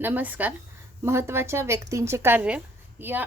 नमस्कार. महत्त्वाच्या व्यक्तींचे कार्य या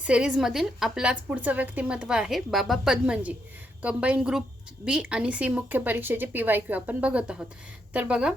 सिरीजमधील आपलाच पुढचं व्यक्तिमत्व आहे बाबा पद्मनजी. कंबाईन ग्रुप बी आणि सी मुख्य परीक्षेचे पी वाय क्यू आपण बघत आहोत. तर बघा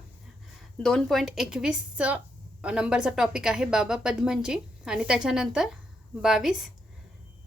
दोन पॉईंट एकवीसचं नंबरचा टॉपिक आहे बाबा पद्मनजी आणि त्याच्यानंतर बावीस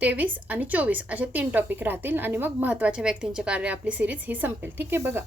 तेवीस आणि चोवीस असे तीन टॉपिक राहतील आणि मग महत्त्वाच्या व्यक्तींचे कार्य आपली सिरीज ही संपेल. ठीक आहे बघा.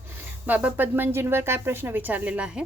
बाबा पद्मनजींवर काय प्रश्न विचारलेला आहे?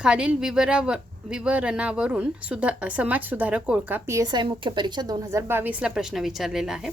खालील विवराव विवरणावरून सुधा समाज सुधारक ओळखा पी एस आय मुख्य परीक्षा दोन हजार बावीसला प्रश्न विचारलेला आहे.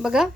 बघा.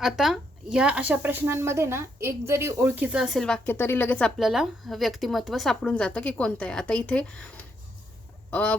आता या अशा प्रश्नांमध्ये ना एक जरी ओळखीचं असेल वाक्य तरी लगेच आपल्याला व्यक्तिमत्व सापडून जातं की कोणतं आहे. आता इथे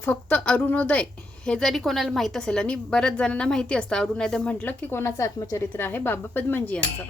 फक्त अरुणोदय हे जरी कोणाला माहीत असेल आणि बऱ्याच जणांना माहिती असतं. अरुणोदय म्हटलं की कोणाचं आत्मचरित्र आहे? बाबा पद्मनजी यांचं.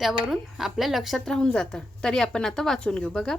त्यावरून आपल्या लक्षात राहून जातं. तरी आपण आता वाचून घेऊ. बघा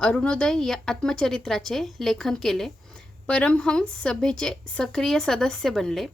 अरुणोदय या आत्मचरित्राचे लेखन केले. परमहंस सभेचे सक्रिय सदस्य बनले.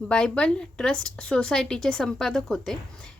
बायबल ट्रस्ट सोसायटीचे संपादक होते.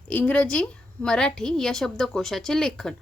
इंग्रजी मराठी या शब्दकोशाचे लेखन.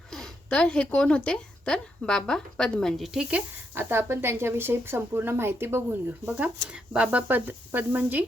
तर हे कोण होते? तर बाबा पद्मनजी. ठीक आहे? आता आपण त्यांच्याविषयी संपूर्ण माहिती बघून घेऊ. बघा बाबा पद पद्मनजी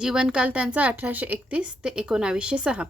जीवनकाल त्यांचा अठराशे एकतीस ते एकोणावीसशे सहा.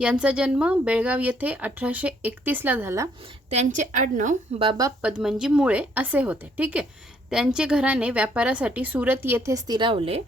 यांचा जन्म बेळगाव येथे अठराशे एकतीसला झाला. त्यांचे आडनाव बाबा पद्मनजी मुळे असे होते. ठीक आहे? त्यांचे घराणे व्यापारासाठी सुरत येथे स्थिरावले.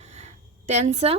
त्यांचा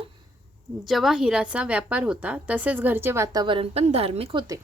जवाहिराचा व्यापार होता. तसेच घरचे वातावरण पण धार्मिक होते.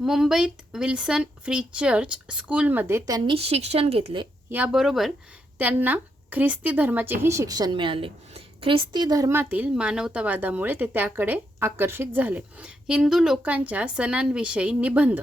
मुंबईत विल्सन फ्री चर्च स्कूलमध्ये त्यांनी शिक्षण घेतले. याबरोबर त्यांना ख्रिस्ती धर्माचेही शिक्षण मिळाले. ख्रिस्ती धर्मातील मानवतावादामुळे ते त्याकडे आकर्षित झाले. हिंदू लोकांच्या सणांविषयी निबंध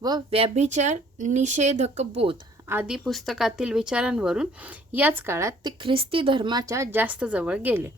व व्याभिचार निषेधक बोध आदी पुस्तकातील विचारांवरून याच काळात ते ख्रिस्ती धर्माच्या जास्त जवळ गेले.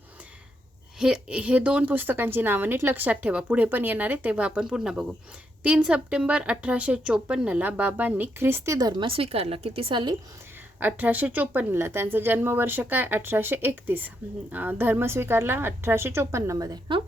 हे हे दोन पुस्तकांची नावं नीट लक्षात ठेवा. पुढे पण येणार आहे तेव्हा आपण पुन्हा बघू. तीन सप्टेंबर अठराशे चोपन्नला बाबांनी ख्रिस्ती धर्म स्वीकारला. किती साली? अठराशे चोपन्नला. त्यांचं जन्मवर्ष काय? अठराशे एकतीस. धर्म स्वीकारला अठराशे चोपन्नमध्ये. हां?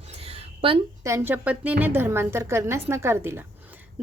पण त्यांच्या पत्नीने धर्मांतर करण्यास नकार दिला.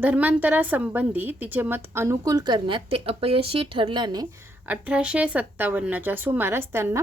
धर्मांतरासंबंधी तिचे मत अनुकूल करण्यात ते अपयशी ठरल्याने अठराशे सत्तावन्नच्या सुमारास त्यांना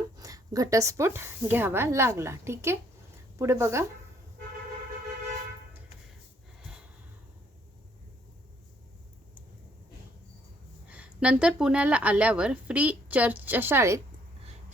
घटस्फोट घ्यावा लागला. ठीक आहे? पुढे बघा. नंतर पुण्याला आल्यावर फ्री चर्चच्या शाळेत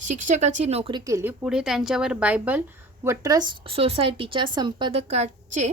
शिक्षकाची नोकरी केली. पुढे त्यांच्यावर बायबल व ट्रस्ट सोसायटीच्या संपादकाचे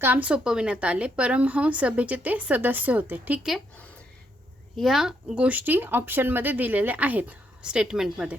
काम सोपविण्यात आले. परमहंस सभेचे ते सदस्य होते. ठीक आहे? या गोष्टी ऑप्शनमध्ये दिलेल्या आहेत स्टेटमेंटमध्ये.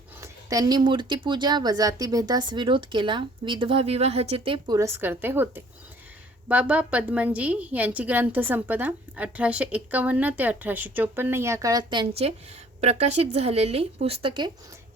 त्यांनी मूर्तीपूजा व जातीभेदास विरोध केला. विधवा विवाहाचे ते पुरस्कर्ते होते. बाबा पद्मनजी यांची ग्रंथसंपदा अठराशे एक्कावन्न ते अठराशे चोपन्न या काळात त्यांचे प्रकाशित झालेली पुस्तके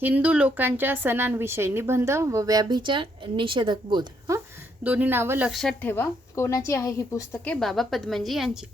हिंदू लोकांच्या सणांविषयी निबंध व व्याभिचार निषेधक बोध. हां? दोन्ही नावं लक्षात ठेवा. कोणाची आहे ही पुस्तके? बाबा पद्मनजी यांची.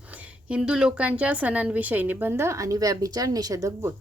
हिंदू लोकांच्या सणांविषयी निबंध आणि व्याभिचार निषेधक बोध.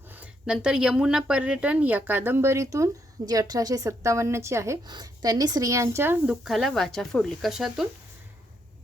नंतर यमुना पर्यटन या कादंबरीतून जी अठराशे सत्तावन्नची आहे त्यांनी स्त्रियांच्या दुःखाला वाचा फोडली. कशातून?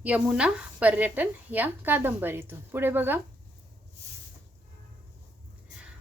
यमुना पर्यटन या कादंबरीतून. पुढे बघा.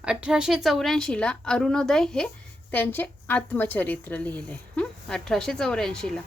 अठराशे चौऱ्याऐंशीला अरुणोदय हे त्यांचे आत्मचरित्र लिहिले. अठराशे चौऱ्याऐंशीला.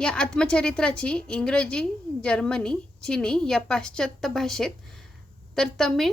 या आत्मचरित्राची इंग्रजी जर्मनी चिनी या पाश्चात्य भाषेत तर तमिळ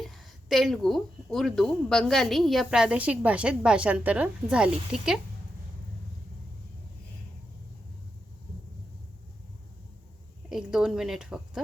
तेलगू उर्दू बंगाली या प्रादेशिक भाषेत भाषांतर झाली. ठीक आहे? एक दोन मिनिट फक्त.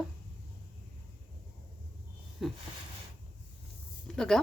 बघा.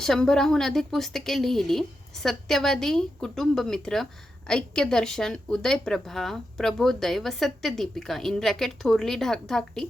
शंभराहून अधिक पुस्तके लिहिली. सत्यवादी कुटुंब मित्र ऐक्यदर्शन उदयप्रभा प्रबोदय व सत्यदीपिका इन रॅकेट थोरली ढाक धाकटी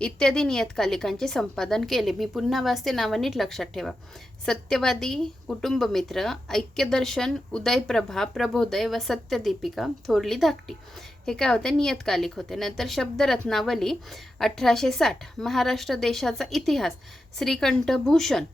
इत्यादी नियतकालिकांचे संपादन केले. मी पुन्हा वाचते. नावं नीट लक्षात ठेवा. सत्यवादी कुटुंबमित्र ऐक्यदर्शन उदयप्रभा प्रबोदय व सत्यदीपिका थोरली धाकटी. हे काय होते? नियतकालिक होते. नंतर शब्दरत्नावली अठराशे साठ महाराष्ट्र देशाचा इतिहास श्रीकंठ भूषण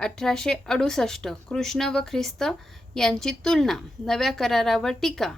अठराशे अडुसष्ट कृष्ण व ख्रिस्त यांची तुलना नव्या करारावर टीका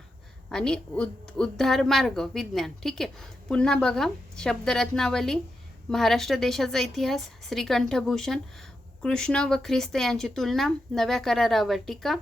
आणि उद उद्धार मार्ग विज्ञान. ठीक आहे? पुन्हा बघा. शब्दरत्नावली महाराष्ट्र देशाचा इतिहास श्रीकंठभूषण कृष्ण व ख्रिस्त यांची तुलना नव्या करारावर टीका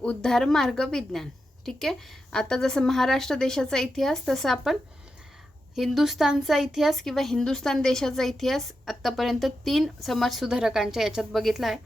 उद्धार मार्ग विज्ञान. ठीक आहे? आता जसं महाराष्ट्र देशाचा इतिहास तसं आपण हिंदुस्थानचा इतिहास किंवा हिंदुस्थान देशाचा इतिहास आत्तापर्यंत तीन समाजसुधारकांच्या याच्यात बघितला आहे.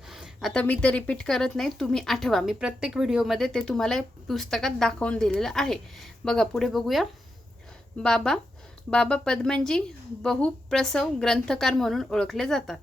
आता मी ते रिपीट करत नाही तुम्ही आठवा. मी प्रत्येक व्हिडिओमध्ये ते तुम्हाला पुस्तकात दाखवून दिलेलं आहे. बघा पुढे बघूया. बाबा बाबा पद्मनजी बहुप्रसव ग्रंथकार म्हणून ओळखले जातात.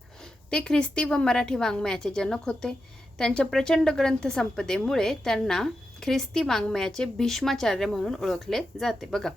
ते ख्रिस्ती व मराठी वाङ्मयाचे जनक होते. त्यांच्या प्रचंड ग्रंथसंपदेमुळे त्यांना ख्रिस्ती वाङ्मयाचे भीष्माचार्य म्हणून ओळखले जाते. बघा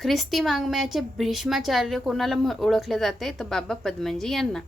ख्रिस्ती वाङ्मयाचे भीष्माचार्य कोणाला ओळखले जाते? तर बाबा पद्मनजी यांना.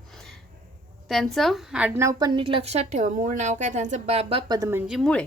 त्यांचं आडनाव पण नीट लक्षात ठेवा. मूळ नाव काय? त्यांचं बाबा पद्मनजी मुळे.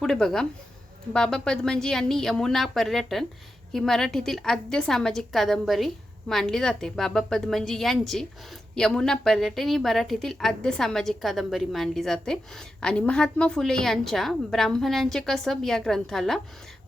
पुढे बघा. बाबा पद्मनजी यांनी यमुना पर्यटन ही मराठीतील आद्य सामाजिक कादंबरी मानली जाते. बाबा पद्मनजी यांची यमुना पर्यटन ही मराठीतील आद्य सामाजिक कादंबरी मानली जाते. आणि महात्मा फुले यांच्या ब्राह्मणांचे कसब या ग्रंथाला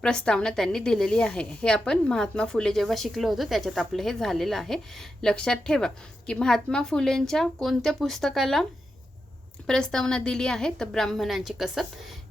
प्रस्तावना त्यांनी दिलेली आहे. हे आपण महात्मा फुले जेव्हा शिकलो होतो त्याच्यात आपलं हे झालेलं आहे. लक्षात ठेवा की महात्मा फुलेंच्या कोणत्या पुस्तकाला प्रस्तावना दिली आहे तर ब्राह्मणांचे कसब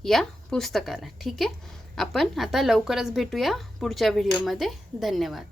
या पुस्तकाला. ठीक आहे? आपण आता लवकरच भेटूया पुढच्या व्हिडिओमध्ये. धन्यवाद.